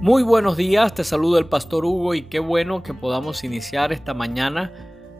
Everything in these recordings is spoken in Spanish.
Muy buenos días, te saludo el pastor Hugo y qué bueno que podamos iniciar esta mañana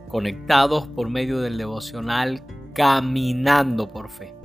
conectados por medio del devocional Caminando por Fe.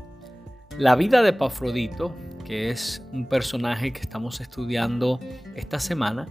La vida de Pafrodito, que es un personaje que estamos estudiando esta semana,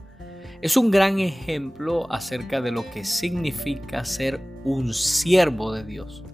es un gran ejemplo acerca de lo que significa ser un siervo de Dios.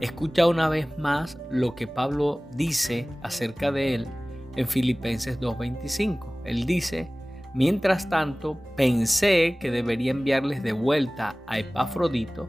Escucha una vez más lo que Pablo dice acerca de él en Filipenses 2.25. Él dice, mientras tanto pensé que debería enviarles de vuelta a Epafrodito.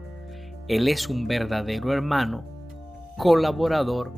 Él es un verdadero hermano, colaborador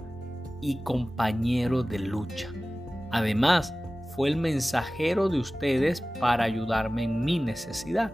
y compañero de lucha. Además, fue el mensajero de ustedes para ayudarme en mi necesidad.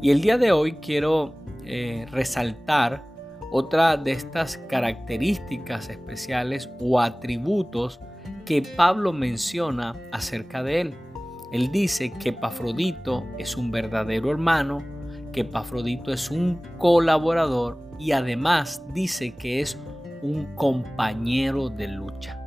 Y el día de hoy quiero eh, resaltar otra de estas características especiales o atributos que Pablo menciona acerca de él. Él dice que Pafrodito es un verdadero hermano, que Pafrodito es un colaborador y además dice que es un compañero de lucha.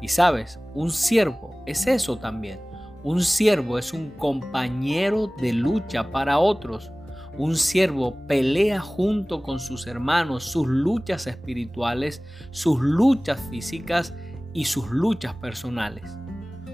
Y sabes, un siervo es eso también. Un siervo es un compañero de lucha para otros. Un siervo pelea junto con sus hermanos sus luchas espirituales, sus luchas físicas y sus luchas personales.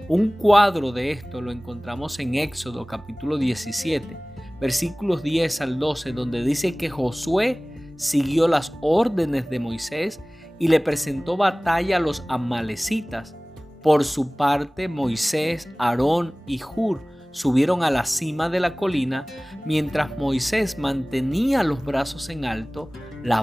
Un cuadro de esto lo encontramos en Éxodo capítulo 17, versículos 10 al 12, donde dice que Josué siguió las órdenes de Moisés y le presentó batalla a los amalecitas. Por su parte, Moisés, Aarón y Hur subieron a la cima de la colina, mientras Moisés mantenía los brazos en alto, la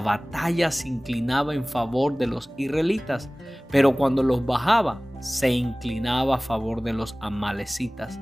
batalla se inclinaba en favor de los israelitas, pero cuando los bajaba, se inclinaba a favor de los amalecitas.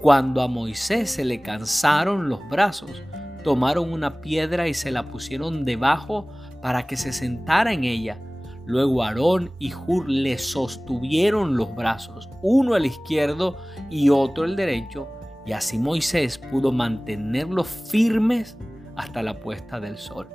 Cuando a Moisés se le cansaron los brazos, tomaron una piedra y se la pusieron debajo para que se sentara en ella. Luego Aarón y Hur le sostuvieron los brazos, uno al izquierdo y otro al derecho, y así Moisés pudo mantenerlos firmes hasta la puesta del sol.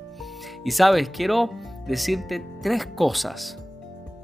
Y sabes, quiero decirte tres cosas,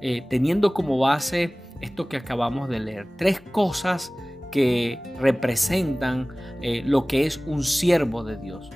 eh, teniendo como base esto que acabamos de leer, tres cosas que representan eh, lo que es un siervo de Dios.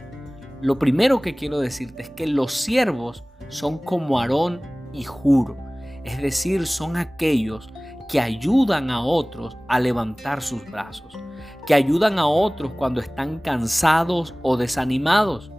Lo primero que quiero decirte es que los siervos son como Aarón y juro. Es decir, son aquellos que ayudan a otros a levantar sus brazos, que ayudan a otros cuando están cansados o desanimados.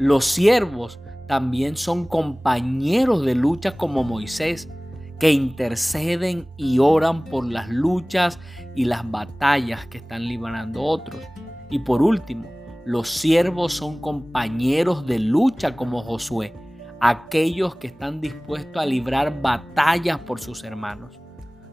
Los siervos también son compañeros de lucha como Moisés, que interceden y oran por las luchas y las batallas que están librando otros. Y por último, los siervos son compañeros de lucha como Josué, aquellos que están dispuestos a librar batallas por sus hermanos.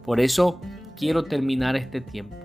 Por eso quiero terminar este tiempo.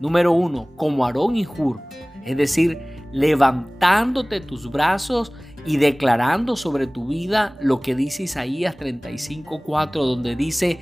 Número uno, como Aarón y Hur, es decir, levantándote tus brazos y declarando sobre tu vida lo que dice Isaías 35:4, donde dice: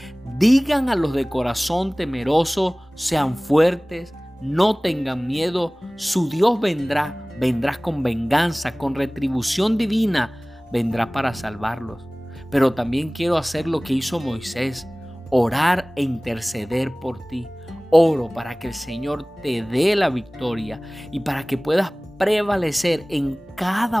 Digan a los de corazón temeroso, sean fuertes, no tengan miedo, su Dios vendrá, vendrá con venganza, con retribución divina vendrá para salvarlos. Pero también quiero hacer lo que hizo Moisés, orar e interceder por ti. Oro para que el Señor te dé la victoria y para que puedas prevalecer en cada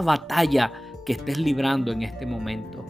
batalla que estés librando en este momento.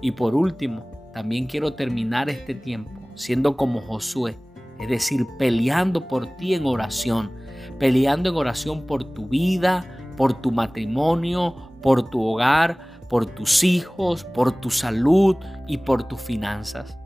Y por último, también quiero terminar este tiempo siendo como Josué, es decir, peleando por ti en oración, peleando en oración por tu vida, por tu matrimonio, por tu hogar, por tus hijos, por tu salud y por tus finanzas.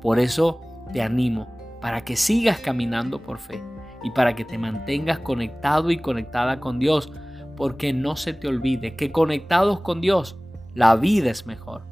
Por eso te animo para que sigas caminando por fe y para que te mantengas conectado y conectada con Dios, porque no se te olvide que conectados con Dios, la vida es mejor.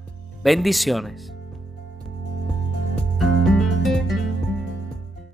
Bendiciones.